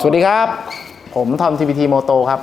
สวัสดีครับ ผมทอม TPT Moto ครับ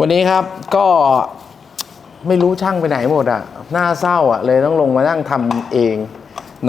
วันนี้ครับก็ไม่รู้ช่างไปไหนหมดอะหน้าเศร้าอะเลยต้องลงมานั่งทำเอง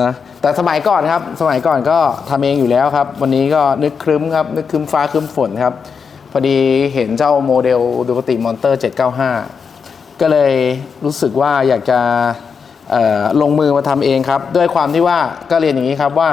นะแต่สมัยก่อนครับ สมัยก่อนก็ทำเองอยู่แล้วครับ วันนี้ก็นึกครึ้มครับ นึกครึ้มฟ้าครึ้มฝนครับ พอดีเห็นเจ้าโมเดลดูกติมอนเตอร์ 795 ก็เลยรู้สึกว่าอยากจะลงมือมาทำเองครับ ด้วยความที่ว่าก็เรียนอย่างนี้ครับว่า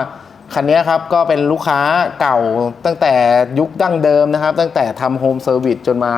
คันนี้ครับก็เป็นลูกค้าเก่าตั้งแต่ยุคดั้งเดิมนะครับ ตั้งแต่ทำโฮมเซอร์วิสจนมา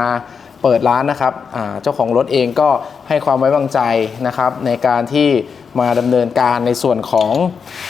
เปิดร้านนะครับเจ้าของรถเองก็ให้ความไว้วางใจนะครับ ในการที่มาดำเนินการในส่วนของ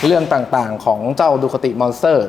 เรื่องต่างๆ ของเจ้าดูคติมอนสเตอร์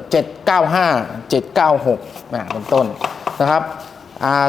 795 796นะเป็นต้นนะครับ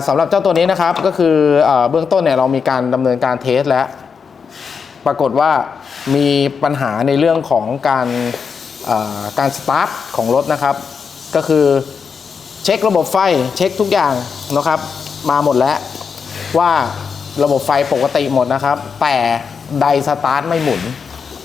สำหรับเจ้าตัวนี้นะครับก็คืออเบื้องต้นเนี่ยเรามีการดำเนินการเทสแล้ว ปรากฏว่ามีปัญหาในเรื่องของการการสตาร์ทของรถนะครับ ก็คือเช็คระบบไฟเช็คทุกอย่างนะครับ มาหมดแล้วว่าระบบไฟปกติหมดนะครับ แต่ไดสตาร์ทไม่หมุน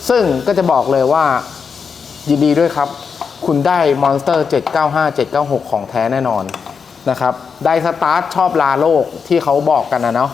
ซึ่งก็จะบอกเลยว่ายินดีด้วยครับ คุณได้ Monster 795 796 ของแท้แน่นอน นะครับไดสตาร์ทชอบลาโลกที่เขาบอกกันนะเนาะ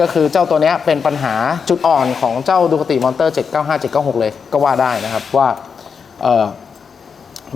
ก็คือเจ้าตัวนี้เป็นปัญหาจุดอ่อนของเจ้าดูคติมอนเตอร์ 795 796 เลยก็ว่าได้นะครับว่า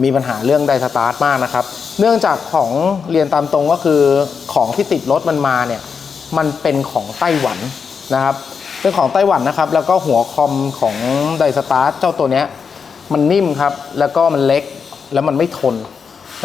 มีปัญหาเรื่องไดสตาร์ทมากนะครับ เนื่องจากของเรียนตามตรงก็คือของที่ติดรถมันมาเนี่ย มันเป็นของไต้หวันนะครับเป็นของไต้หวันนะครับ แล้วก็หัวคอมของไดสตาร์ทเจ้าตัวนี้มันนิ่มครับ แล้วก็มันเล็กแล้วมันไม่ทน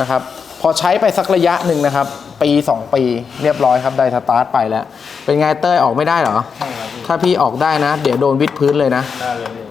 นะครับ พอใช้ไปสักระยะหนึ่งนะครับ ปี 2 ปีเรียบร้อยครับไดสตาร์ทไปแล้ว เป็นไงเต้ยออกไม่ได้เหรอ ใช่ครับพี่ถ้าพี่ออกได้นะ เดี๋ยวโดนวิดพื้นเลยนะ ได้เลยพี่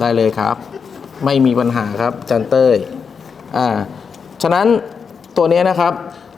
ได้เลยครับ ไม่มีปัญหาครับจันเต้ยอ่าฉะนั้นตัวเนี้ยนะครับ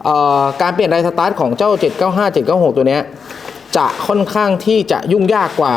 เอ่อการเปลี่ยนไดสตาร์ทของเจ้า 795 796 ตัวเนี้ยจะค่อนข้างที่จะยุ่งยากกว่า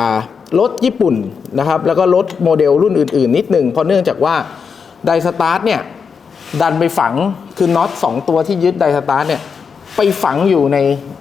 รถญี่ปุ่นนะครับ แล้วก็รถโมเดลรุ่นอื่น ๆ นิดหนึ่งเพราะเนื่องจากว่าไดสตาร์ทเนี่ย ดันไปฝังคือน็อต2ตัวที่ยึดไดสตาร์ทเนี่ยไปฝังอยู่ใน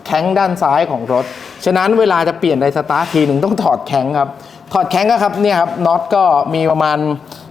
แข้งด้านซ้ายของรถ ฉะนั้นเวลาจะเปลี่ยนไดสตาร์ททีหนึ่งต้องถอดแข้งครับ ถอดแข้งก็ครับเนี่ยครับน็อตก็มีประมาณ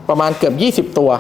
ประมาณเกือบ 20 ตัว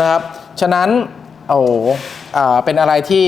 นะครับ ฉะนั้นโอ้โหอ่าเป็นอะไรที่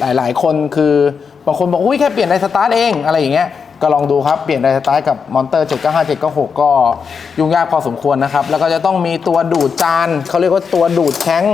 หลาย ๆ คนคือบางคนบอกอุ้ยแค่เปลี่ยนไดสตาร์ทเองอะไรอย่างเงี้ยก็ลองดูครับ เปลี่ยนไดสตาร์ทกับมอนเตอร์ 795 796 ก็ยุ่งยากพอสมควรนะครับ แล้วก็จะต้องมีตัวดูดจานเขาเรียกว่าตัวดูดแข้ง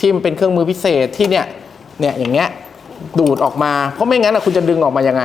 ที่มันเป็นเครื่องมือพิเศษที่เนี่ยเนี่ยอย่างเงี้ยดูดออกมาเพราะไม่งั้นนะคุณจะดึงออกมายังไง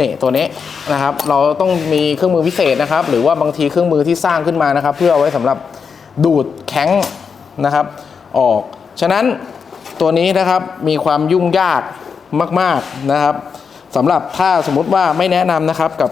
นี่ตัวนี้นะครับ เราต้องมีเครื่องมือพิเศษนะครับ หรือว่าบางทีเครื่องมือที่สร้างขึ้นมานะครับ เพื่อเอาไว้สำหรับดูดแข้งนะครับ ออก ฉะนั้นตัวนี้นะครับมีความยุ่งยากมาก ๆนะครับสำหรับถ้าสมมุติว่าไม่แนะนำนะครับกับ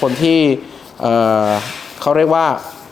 คนที่เเขาเรียกว่า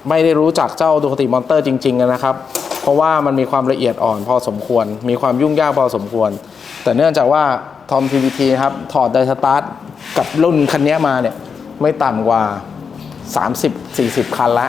ไม่ได้รู้จักเจ้าดูคติมอนเตอร์จริง ๆ นะครับ เพราะว่ามันมีความละเอียดอ่อนพอสมควร มีความยุ่งยากพอสมควร แต่เนื่องจากว่าทอม TVT นะครับถอดไดสตาร์ทกับรุ่นคันนี้มาเนี่ยไม่ต่ำกว่า 30-40 คันละ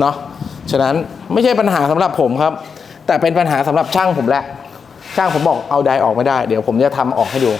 เนาะฉะนั้นไม่ใช่ปัญหาสำหรับผมครับ แต่เป็นปัญหาสำหรับช่างผมแหละช่างผมบอกเอาไดออกไม่ได้ เดี๋ยวผมจะทำออกให้ดู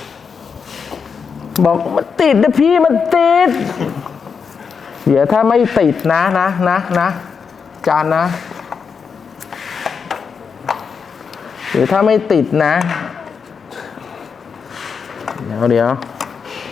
บอกมันติดนะพี่มันติด เดี๋ยวถ้าไม่ติดนะนะนะนะจานนะ หรือถ้าไม่ติดนะ เดี๋ยวเดี๋ยว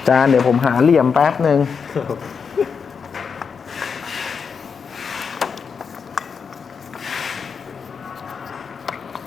จานเดี๋ยวผมหาเหลี่ยมแป๊บหนึ่ง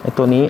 ไอตัวนี้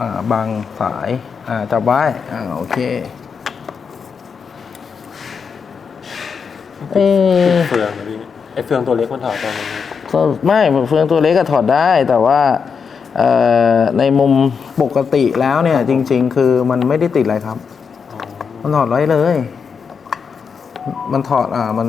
อ่าบังสาย อ่าจับไว้อ่าโอเคเอ๊ะเฟืองนะพี่ไอเฟืองตัวเล็กมันถอดได้ไหมพี่ก็ไม่เฟืองตัวเล็กก็ถอดได้แต่ว่าเอ่อ ในมุมปกติแล้วเนี่ยจริง ๆ คือมันไม่ได้ติดอะไรครับอ๋อมันถอดไว้เลย มันถอดอ่ามัน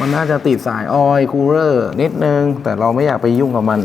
มันน่าจะติดสายออยล์คูลเลอร์นิดนึง แต่เราไม่อยากไปยุ่งกับมัน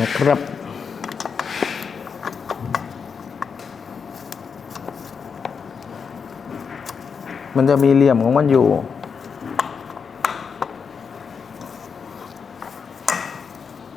นะครับมันจะมีเหลี่ยมของมันอยู่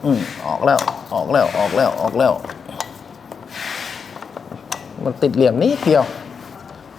อืมออกแล้ว ออกแล้ว ออกแล้ว ออกแล้ว มันติดเหลี่ยมนิดเดียว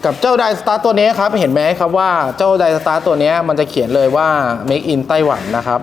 กับเจ้าไดสตาร์ตัวนี้ครับ เห็นไหมครับว่าเจ้าไดสตาร์ตัวนี้มันจะเขียนเลยว่า make in ไต้หวันนะครับ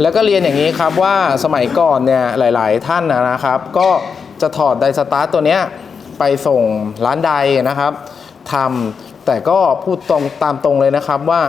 แล้วก็เรียนอย่างนี้ครับว่าสมัยก่อนเนี่ยหลาย ๆ ท่านนะครับ ก็จะถอดไดสตาร์ตัวนี้ไปส่งร้านใดนะครับทำแต่ก็พูดตรงตามตรงเลยนะครับว่า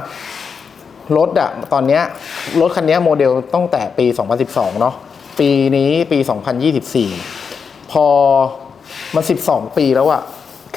รถอะตอนเนี้ยรถคันนี้โมเดลตั้งแต่ปี 2012 เนาะปีนี้ปี 2024 พอมัน 12 ปีแล้วอะ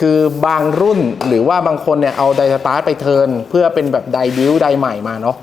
คือบางรุ่นหรือว่าบางคนเนี่ยเอาไดสตาร์ทไปเทิร์นเพื่อเป็นแบบไดบิวไดใหม่มาเนาะ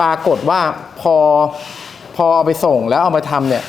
ปรากฏว่าพอพอเอาไปส่งแล้วเอามาทำเนี่ย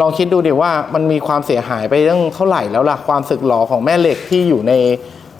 ลองคิดดูดิว่ามันมีความเสียหายไปตั้งเท่าไหร่แล้วล่ะความสึกหรอของแม่เหล็กที่อยู่ใน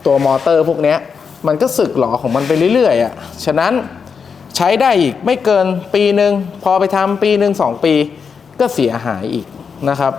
ตัวมอเตอร์พวกนี้มันก็สึกหรอของมันไปเรื่อยๆอะ่ะฉะนั้น ใช้ได้อีกไม่เกินปีหนึ่งพอไปทำปีหนึ่งสองปีก็เสียหายอีกนะครับ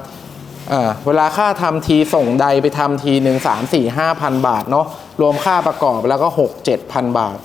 เวลาค่าทำทีส่งใดไปทำทีหนึ่งสามสี่ห้าพันบาทเนาะรวมค่าประกอบแล้วก็หกเจ็ดพันบาท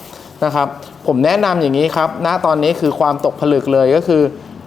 นะครับ ผมแนะนำอย่างนี้ครับณตอนนี้คือความตกผลึกเลยก็คือ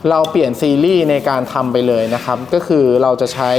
เราเปลี่ยนซีรีส์ในการทำไปเลยนะครับ ก็คือเราจะใช้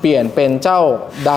เปลี่ยนเป็นเจ้าได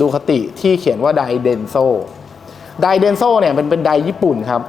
ดูคติที่เขียนว่าไดเดนโซไดเดนโซเนี่ยมันเป็นไดญี่ปุ่นครับ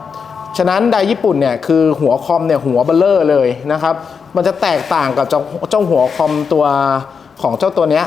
ฉะนั้นไดญี่ปุ่นเนี่ยคือหัวคอมเนี่ยหัวเบลเลอร์เลยนะครับ มันจะแตกต่างกับเจ้าเจ้าหัวคอมตัวของเจ้าตัวเนี้ย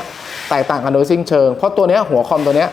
แตกต่างกันโดยสิ้นเชิง เพราะตัวเนี้ยหัวคอมตัวเนี้ย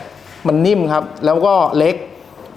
มันนิ่มครับ แล้วก็เล็ก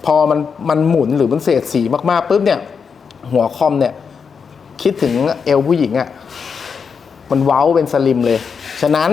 พอมันมันหมุนหรือมันเสียดสีมากๆปุ๊บเนี่ยหัวคอมเนี่ยคิดถึงเอวผู้หญิงอะ่ะมันเว้าเป็นสลิมเลย ฉะนั้น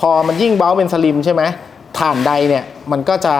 พอมันยิ่งเว้าเป็นสลิมใช่ไหมฐานใดเนี่ยมันก็จะ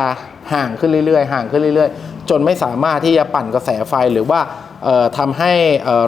ห่างขึ้นเรื่อยๆ ห่างขึ้นเรื่อยๆ จนไม่สามารถที่จะปั่นกระแสไฟหรือว่าเอ่อทำให้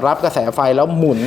รับกระแสไฟแล้วหมุน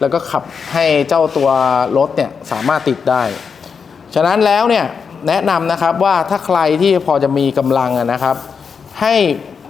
แล้วก็ขับให้เจ้าตัวรถเนี่ยสามารถติดได้ ฉะนั้นแล้วเนี่ยแนะนำนะครับว่าถ้าใครที่พอจะมีกำลังนะครับ ให้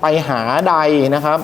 ไปหาไดนะครับ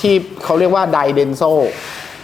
ที่เขาเรียกว่าไดเดนโซ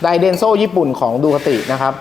ไดเดนโซญี่ปุ่นของดูคตินะครับ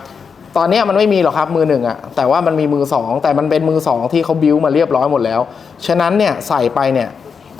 ตอนนี้มันไม่มีหรอกครับมือหนึ่งอะแต่ว่ามันมีมือสองแต่มันเป็นมือสองที่เขาบิวมาเรียบร้อยหมดแล้ว ฉะนั้นเนี่ยใส่ไปเนี่ย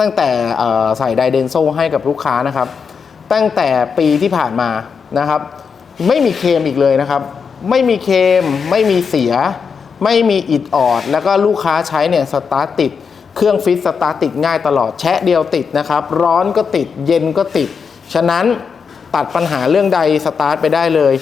ตั้งแต่ใส่ไดเดนโซให้กับลูกค้านะครับ ตั้งแต่ปีที่ผ่านมานะครับ ไม่มีเคมอีกเลยนะครับ ไม่มีเคม ไม่มีเสีย ไม่มีอิดออด แล้วก็ลูกค้าใช้เนี่ยสตาร์ทติด เครื่องฟิตสตาร์ทติดง่ายตลอดแชะเดียวติดนะครับ ร้อนก็ติดเย็นก็ติด ฉะนั้นตัดปัญหาเรื่องใดสตาร์ทไปได้เลย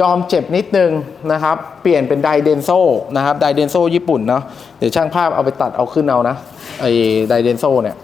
ยอมเจ็บนิดนึงนะครับ เปลี่ยนเป็นไดเดนโซนะครับไดเดนโซญี่ปุ่นเนาะเดี๋ยวช่างภาพเอาไปตัดเอาขึ้นเอานะไอ้ไดเดนโซเนี่ย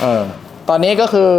เออตอนนี้ก็คือ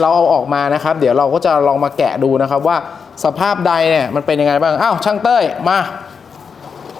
เราเอาออกมานะครับ เดี๋ยวเราก็จะลองมาแกะดูนะครับว่าสภาพไดเนี่ยมันเป็นยังไงบ้างอ้าวช่างเต้ยมา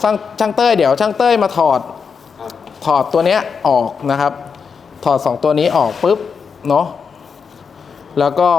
ช่างช่างเต้ยเดี๋ยวช่างเต้ยมาถอดถอดตัวเนี้ยออกนะครับ ถอด 2 ตัวนี้ออกปุ๊บเนาะแล้วก็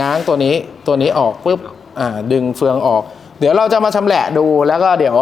ง้างตัวนี้ตัวนี้ออกปุ๊บอ่าดึงเฟืองออก ดี๋ยวเราจะมาชำแหละดูแล้วก็เดี๋ยว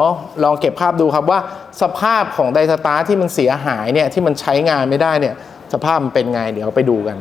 ลองเก็บภาพดูครับว่าสภาพของไดสตาร์ที่มันเสียหายเนี่ยที่มันใช้งานไม่ได้เนี่ยสภาพมันเป็นไงเดี๋ยวไปดูกัน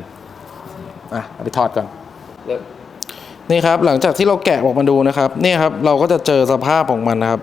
อะเอาไปถอดก่อนนี่ครับหลังจากที่เราแกะออกมาดูนะครับเนี่ยครับเราก็จะเจอสภาพของมันนะครับ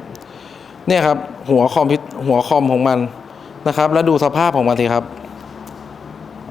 เนี่ยครับหัวคอมพิวหัวคอมของมันนะครับ แล้วดูสภาพของมันสิครับ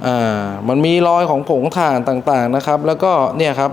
อ่ามันมีรอยของผงถ่านต่างๆนะครับ แล้วก็เนี่ยครับ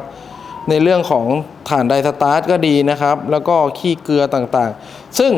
ในเรื่องของถ่านไดสตาร์ทก็ดีนะครับ แล้วก็ขี้เกลือต่างๆ ซึ่ง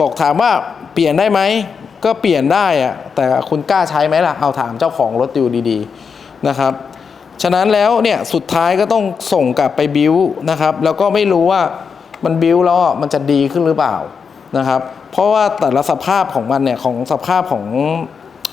บอกถามว่าเปลี่ยนได้ไหม ก็เปลี่ยนได้อะแต่คุณกล้าใช้ไหมล่ะ เอาถามเจ้าของรถอยู่ดีๆนะครับ ฉะนั้นแล้วเนี่ยสุดท้ายก็ต้องส่งกลับไปบิวนะครับ แล้วก็ไม่รู้ว่ามันบิวแล้วมันจะดีขึ้นหรือเปล่านะครับ เพราะว่าแต่ละสภาพของมันเนี่ยของสภาพของ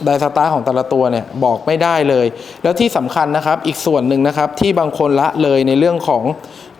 ไดสตาร์ของแต่ละตัวเนี่ยบอกไม่ได้เลย แล้วที่สำคัญนะครับอีกส่วนหนึ่งนะครับที่บางคนละเลยในเรื่องของ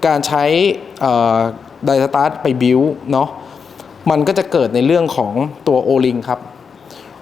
การใช้ไดสตาร์ไปบิวเนาะมันก็จะเกิดในเรื่องของตัวโอลิงครับ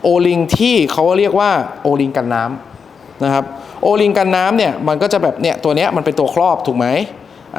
โอลิงที่เขาเรียกว่าโอลิงกันน้ำนะครับโอลิงกันน้ำเนี่ยมันก็จะแบบเนี่ยตัวเนี้ยมันเป็นตัวครอบถูกไหม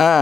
อ่า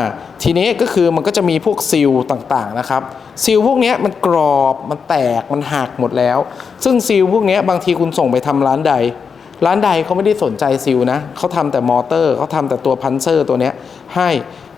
ทีนี้ก็คือมันก็จะมีพวกซิลต่างๆนะครับซิลพวกนี้มันกรอบมันแตกมันหักหมดแล้ว ซึ่งซิลพวกนี้บางทีคุณส่งไปทำร้านใด ร้านใดเขาไม่ได้สนใจซิลนะเขาทำแต่มอเตอร์เขาทำแต่ตัวพันเซอร์ตัวเนี้ยให้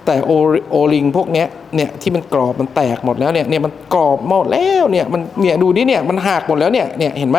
แต่โอโอลิงพวกเนี้ยเนี่ยที่มันกรอบมันแตกหมดแล้วเนี่ยเนี่ยมันกรอบหมดแล้วเนี่ยมันเนี่ยดูนี่เนี่ยมันหักหมดแล้วเนี่ยเนี่ยเห็นไหม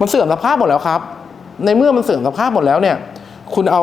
มันเสื่อมสภาพหมดแล้วครับ ในเมื่อมันเสื่อมสภาพหมดแล้วเนี่ยคุณเอา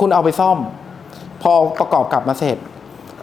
คุณเอาไปซ่อม พอประกอบกลับมาเสร็จ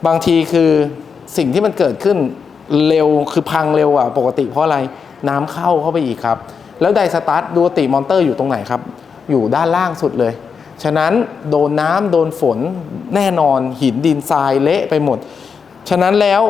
บางทีคือสิ่งที่มันเกิดขึ้นเร็วคือพังเร็วอะปกติเพราะอะไรน้ำเข้าเข้าไปอีกครับ แล้วไดสตาร์ทดูติมอนเตอร์อยู่ตรงไหนครับ อยู่ด้านล่างสุดเลย ฉะนั้นโดนน้ำโดนฝนแน่นอนหินดินทรายเละไปหมด ฉะนั้นแล้ว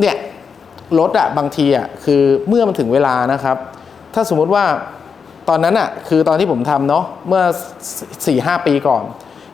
เนี่ยรถอะบางทีอะคือเมื่อมันถึงเวลานะครับ ถ้าสมมุติว่าตอนนั้นอะคือตอนที่ผมทำเนาะเมื่อ4ี่หปีก่อน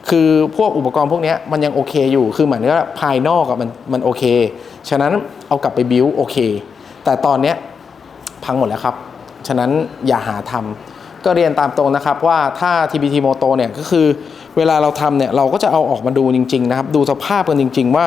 คือพวกอุปกรณ์พวกนี้มันยังโอเคอยู่ คือเหมือนว่าภายนอกอะมันมันโอเค ฉะนั้นเอากลับไปบิวโอเค แต่ตอนเนี้ยพังหมดแล้วครับ ฉะนั้นอย่าหาทำก็เรียนตามตรงนะครับว่าถ้า TBT Moto เนี่ยก็คือเวลาเราทำเนี่ยเราก็จะเอาออกมาดูจริงๆนะครับ ดูสภาพกันจริง ๆ ว่า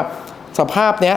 สภาพเนี้ย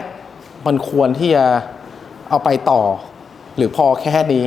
มันควรที่จะเอาไปต่อ หรือพอแค่นี้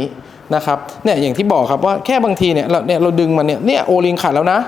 นะครับเนี่ยอย่างที่บอกครับว่าแค่บางทีเนี่ยเราเนี่ยเราดึงมันเนี่ยเนี่ยโอลิงขาดแล้วนะ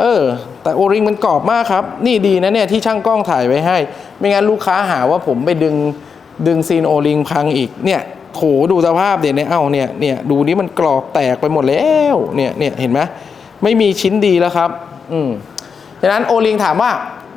เออ แต่โอริงมันกรอบมากครับ นี่ดีนะเนี่ยที่ช่างกล้องถ่ายไว้ให้ ไม่งั้นลูกค้าหาว่าผมไปดึงดึงซีนโอริงพังอีกเนี่ยโถดูสภาพเดี๋ยวนี่ยเอ้าเนี่ยเนี่ยดูนี่มันกรอบแตกไปหมดแล้วเนี่ยเนี่ยเห็นไหมไม่มีชิ้นดีแล้วครับ อืมฉะนั้นโอริงถามว่า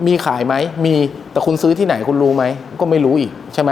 มีขายไหมมีแต่คุณซื้อที่ไหนคุณรู้ไหมก็ไม่รู้อีกใช่ไหม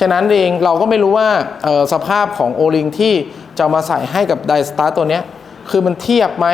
ฉะนั้นเองเราก็ไม่รู้ว่าออสภาพของโอริงที่จะมาใส่ให้กับไดสตาร์ตัวเนี้ยคือมันเทียบไหม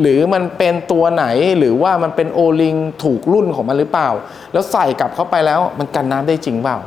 หรือมันเป็นตัวไหนหรือว่ามันเป็นโอลิงถูกรุ่นของมันหรือเปล่า แล้วใส่กลับเข้าไปแล้วมันกันน้ำได้จริงเปล่า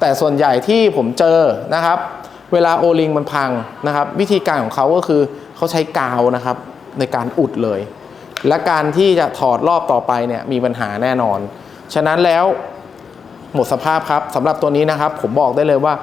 แต่ส่วนใหญ่ที่ผมเจอนะครับ เวลาโอลิงมันพังนะครับ วิธีการของเขาก็คือเขาใช้กาวนะครับในการอุดเลย และการที่จะถอดรอบต่อไปเนี่ยมีปัญหาแน่นอน ฉะนั้นแล้วหมดสภาพครับสำหรับตัวนี้นะครับ ผมบอกได้เลยว่า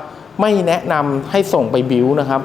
ไม่แนะนำให้ส่งไปบิวนะครับ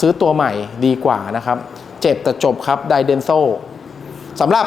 ซื้อตัวใหม่ดีกว่านะครับ เจ็บแต่จบครับไดเดนโซสำหรับ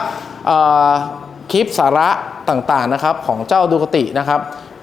คลิปสาระต่างๆนะครับของเจ้าดูกตินะครับ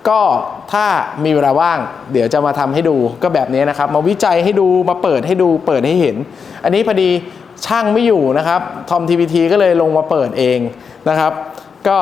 ก็ถ้ามีเวลาว่าง เดี๋ยวจะมาทำให้ดูก็แบบนี้นะครับ มาวิจัยให้ดูมาเปิดให้ดูเปิดให้เห็น อันนี้พอดีช่างไม่อยู่นะครับทอมทีวีทีก็เลยลงมาเปิดเองนะครับ ก็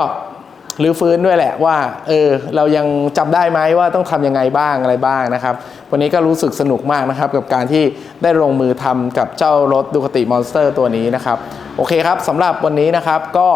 หรือฟื้นด้วยแหละว่าเออเรายังจำได้ไหมว่าต้องทำยังไงบ้างอะไรบ้างนะครับ วันนี้ก็รู้สึกสนุกมากนะครับ กับการที่ได้ลงมือทำกับเจ้ารถดูคติมอนสเตอร์ตัวนี้นะครับ โอเคครับสำหรับวันนี้นะครับก็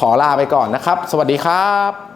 ขอลาไปก่อนนะครับ สวัสดีครับ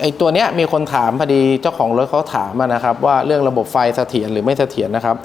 ไอตัวเนี้ยมีคนถามพอดีเจ้าของรถเขาถามมานะครับว่าเรื่องระบบไฟเสถียรหรือไม่เสถียรนะครับ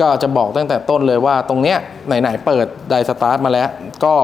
ก็จะบอกตั้งแต่ต้นเลยว่าตรงเนี้ยไหนๆเปิดไดสตาร์ทมาแล้ว ก็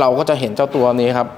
เราก็จะเห็นเจ้าตัวนี้ครับ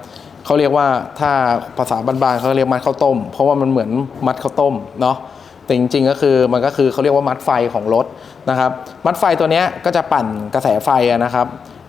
เขาเรียกว่าถ้าภาษาบ้านๆเขาเรียกมัดข้าวต้ม เพราะว่ามันเหมือนมัดข้าวต้มเนาะแต่จริงๆก็คือมันก็คือเขาเรียกว่ามัดไฟของรถนะครับ มัดไฟตัวเนี้ยก็จะปั่นกระแสไฟนะครับ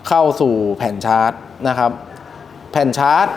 เข้าสู่แผ่นชาร์จนะครับ แผ่นชาร์จ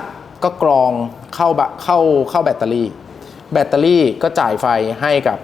ก็กรองเข้าเข้าเข้าแบตเตอรี่ แบตเตอรี่ก็จ่ายไฟให้กับ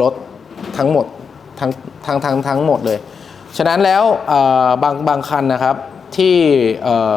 รถทั้งหมดทั้งทั้งทั้งทั้งหมดเลย ฉะนั้นแล้วบางบางคันนะครับที่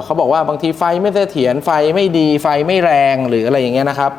เขาบอกว่าบางทีไฟไม่เสถียรไฟไม่ดีไฟไม่แรงหรืออะไรอย่างเงี้ยนะครับ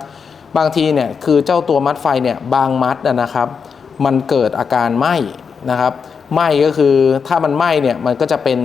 บางทีเนี่ยคือเจ้าตัวมัดไฟเนี่ยบางมัดนะนะครับ มันเกิดอาการไหม้นะครับไหม้ก็คือถ้ามันไหม้เนี่ยมันก็จะเป็น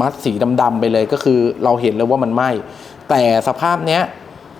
มัดสีดำๆไปเลยก็คือเราเห็นเลยว่ามันไหม้ แต่สภาพเนี้ย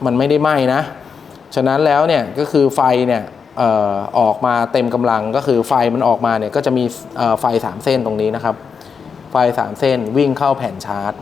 มันไม่ได้ไหม้นะ ฉะนั้นแล้วเนี่ยก็คือไฟเนี่ยออกมาเต็มกำลังก็คือไฟมันออกมาเนี่ยก็จะมีไฟ 3 เส้นตรงนี้นะครับ ไฟ 3 เส้นวิ่งเข้าแผ่นชาร์จ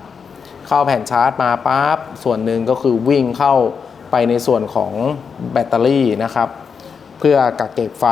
เข้าแผ่นชาร์จมาปั๊บส่วนหนึ่งก็คือวิ่งเข้าไปในส่วนของแบตเตอรี่นะครับ เพื่อกักเก็บไฟ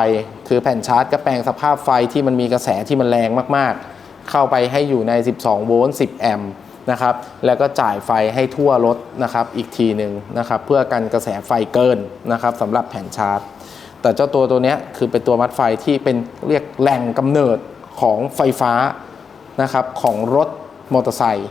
คือแผ่นชาร์จก็แปลงสภาพไฟที่มันมีกระแสที่มันแรงมากๆ เข้าไปให้อยู่ใน 12 โวลต์ 10 แอมป์ นะครับ แล้วก็จ่ายไฟให้ทั่วรถนะครับอีกทีหนึ่งนะครับ เพื่อกันกระแสไฟเกินนะครับสำหรับแผ่นชาร์จ แต่เจ้าตัวตัวนี้คือเป็นตัวมัดไฟที่เป็นเรียกแหล่งกำเนิดของไฟฟ้านะครับของรถมอเตอร์ไซค์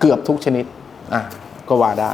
เกือบทุกชนิดอะก็ว่าได้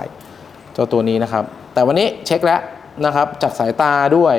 เจ้าตัวนี้นะครับ แต่วันนี้เช็คแล้วนะครับจากสายตาด้วย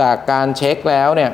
จากการเช็คแล้วเนี่ย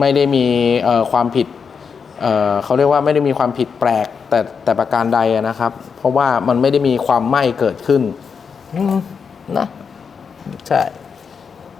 ไม่ได้มีความผิด เอ่อเขาเรียกว่าไม่ได้มีความผิดแปลกแต่แต่ประการใดอะนะครับ เพราะว่ามันไม่ได้มีความไหม้เกิดขึ้นอืมนะใช่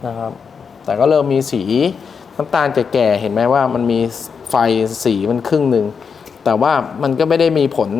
นะครับ แต่ก็เริ่มมีสีน้ำตาลแก่ๆเห็นไหมว่ามันมีไฟสีมันครึ่งหนึ่งแต่ว่ามันก็ไม่ได้มีผล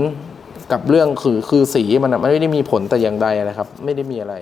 กับเรื่องคือคือสีมันอะมันไม่ได้มีผลแต่อย่างใดนะครับ ไม่ได้มีอะไร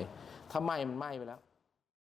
ถ้าไหม้มันไหม้ไปแล้ว